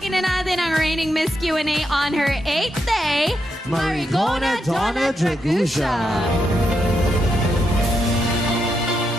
Tawagin na natin ang reigning Miss Q&A on her 8th day, Marigona Donna Dragusha.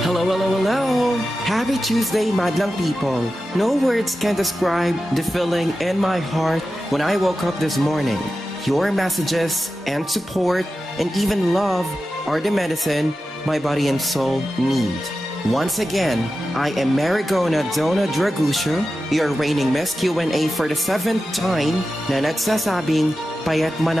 Hello, hello, hello! Happy Tuesday, madlang people. No words can describe the feeling in my heart when I woke up this morning. Your messages and support and even love are the medicine my body and soul need. Once again, I am Marigona Dona Dragusha, your reigning Miss Q&A for the seventh time na nagsasabing payat man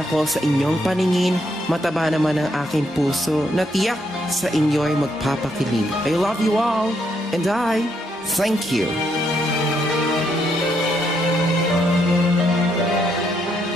ako sa inyong paningin, mataba naman ang aking puso na tiyak sa inyo'y magpapakilig. I love you all, and I thank you.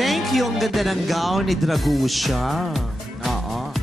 Thank you. Ang ganda ng gown ni Dragusha. Oo.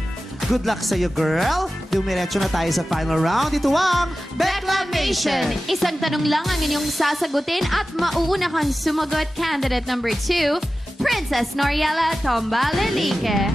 Good luck sa'yo, girl. Dumiretso na tayo sa final round. Ito ang Declamation! Isang tanong lang ang inyong sasagutin at mauuna kang sumagot candidate number 2, Princess Noriela Tombalilique.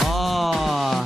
Oh.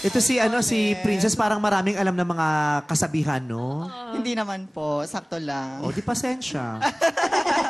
Ito si ano si Princess parang maraming alam na mga kasabihan, no? Hindi naman po, sakto lang. O di pasensya.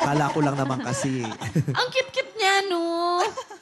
Kala ko lang naman kasi. Ang no?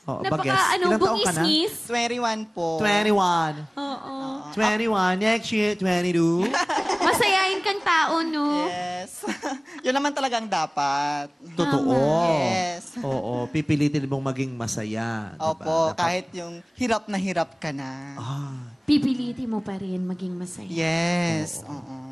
Oo, Napaka, bagets. ano, Ilang taon ka na? bungis-ngis. 21 po. 21. Oo. 21. Next year, 22. Masayain kang tao, no? Yes. Yun naman talagang dapat. Totoo. Yes. Oo, pipilitin mong maging masaya. diba? Opo, Dapat- kahit yung hirap na hirap ka na. Ah, Pipilitin mo pa rin maging masaya. Yes. Oo.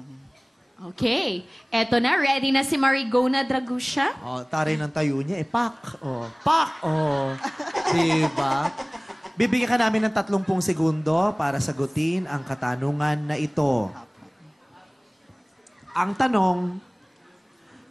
Okay. Eto na, ready na si Marigona Dragusha? oh, taray ng tayo niya. Eh, pak. Oh, pak. Oh. diba? Bibigyan ka namin ng 30 segundo para sagutin ang katanungan na ito. Ang tanong,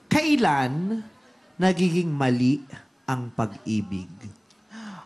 kailan nagiging mali ang pag-ibig?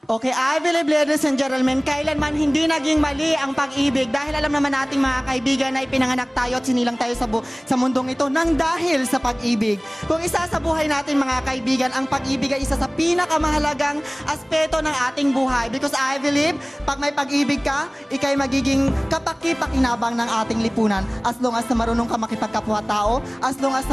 Okay, I believe, ladies and gentlemen, kailanman hindi naging mali ang pag-ibig dahil alam naman nating mga kaibigan na ipinanganak tayo at sinilang tayo sa, sa mundong ito nang dahil sa pag-ibig. Kung isa sa buhay natin mga kaibigan, ang pag-ibig ay isa sa pinakamahalagang aspeto ng ating buhay. Because I believe, pag may pag-ibig ka, ikay magiging kapaki-pakinabang ng ating lipunan. As long as na marunong ka makipagkapwa-tao, as long as na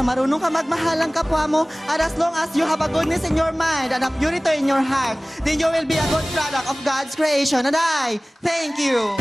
marunong ka magmahal ng kapwa mo, and as long as you have a goodness in your mind and a purity in your heart, then you will be a good product of God's creation. And I thank you.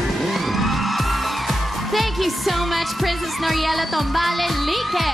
Thank you so much, Princess Noriela Tombalilique.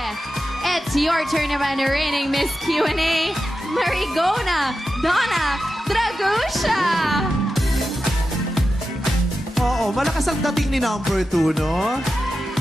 It's your turn na reigning Miss Q&A, Marigona Donna Dragusha. Oo, malakas ang dating ni number two, no?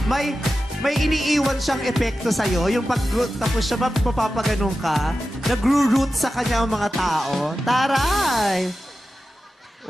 May may iniiwan siyang epekto sa'yo. Yung pag tapos siya map- mapapaganong ka, nagro-root sa kanya ang mga tao. Taray!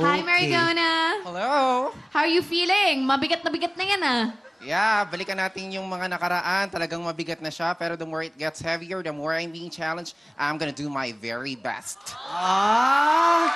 Hi. Marigona. Hello! How are you feeling? Mabigat na bigat na yan, ah. Yeah, balikan natin yung mga nakaraan. Talagang mabigat na siya. Pero the more it gets heavier, the more I'm being challenged, I'm gonna do my very best. Ah!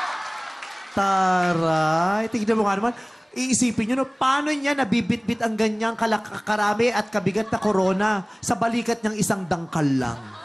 Taray! Tignan mo nga naman. Iisipin nyo, no, paano niya nabibit-bit ang ganyang kalak- karami at kabigat na corona sa balikat niyang isang dangkal lang?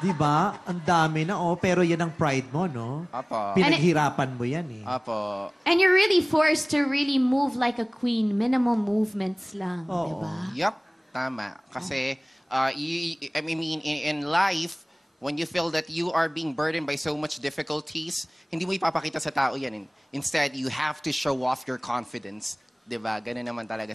Di ba? Ang dami na, oh. Pero yan ang pride mo, no? Apo. Pinaghirapan mo yan, eh. Apo. And you're really forced to really move like a queen. Minimum movements lang, Oo. di ba? Yup, tama. Kasi, uh, you, I mean, in, in life, when you feel that you are being burdened by so much difficulties, hindi mo ipapakita sa tao yan. Instead, you have to show off your confidence. Diba? Ganun naman talaga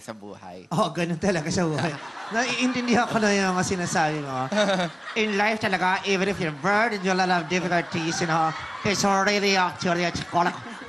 sa buhay. Oo, oh, ganun talaga sa buhay. Naiintindihan ko na yung mga sinasabi mo. In life talaga, even if you're burdened, you'll have difficulties, you know, it's really actually a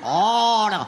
Oh, no.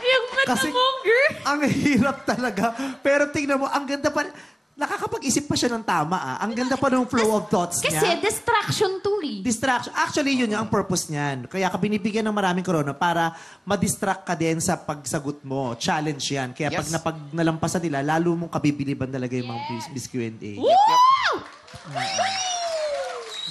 Yung mata Kasi- mo, girl. Ang hirap talaga. Pero tingnan mo, ang ganda pa. Nakakapag-isip pa siya ng tama, ah. Ang ganda pa ng flow of thoughts Kasi niya. distraction to eh. Distraction. Actually, yun yung ang purpose niyan. Kaya ka binibigyan ng maraming corona para ma-distract ka din sa pagsagot mo. Challenge yan. Kaya pag Yes. napag nalampasan nila, lalo mong kabibiliban talaga yung mga Miss- Miss Q&A. Woo!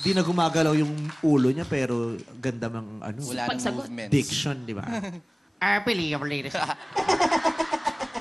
Di na gumagalaw yung ulo niya, pero ganda ng ano, Wala nang Pagsagot. movements. diction, di ba? I believe, ladies.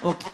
okay.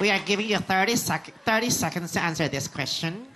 We are giving you 30, sec- 30 seconds to answer this question.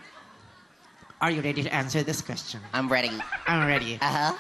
Are you ready to answer this question? I'm ready. I'm ready. Uh-huh.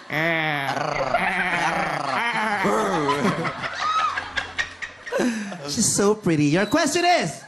She's so pretty. Your question is,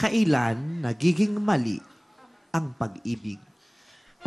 kailan nagiging mali ang pag-ibig?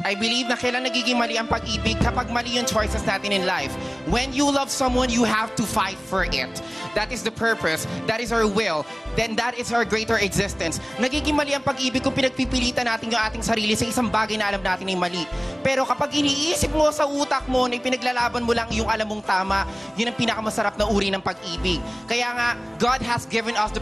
I believe na kailan nagiging mali ang pag-ibig kapag mali yung choices natin in life. When you love someone, you have to fight for it. That is the purpose. That is our will. Then that is our greater existence. Nagiging mali ang pag-ibig kung pinagpipilitan natin yung ating sarili sa isang bagay na alam natin ay mali. Pero kapag iniisip mo sa utak mo na pinaglalaban mo lang yung alam mong tama, yun ang pinakamasarap na uri ng pag-ibig. Kaya nga, God has given us the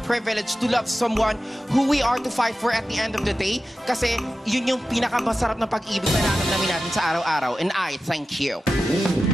privilege to love someone who we are to fight for at the end of the day. Kasi yun yung pinakamasarap na pag-ibig na namin natin sa araw-araw. And I thank you. Ang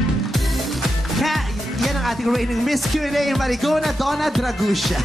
ating reigning Miss Q&A, Marigona Donna Dragusha.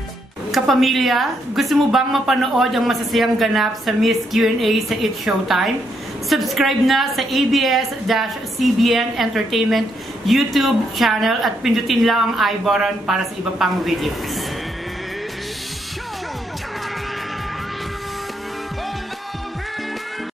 Kapamilya, gusto mo bang mapanood ang masasayang ganap sa Miss Q&A sa It's Showtime? Subscribe na sa ABS-CBN Entertainment YouTube channel at pindutin lang ang i-button para sa iba pang videos.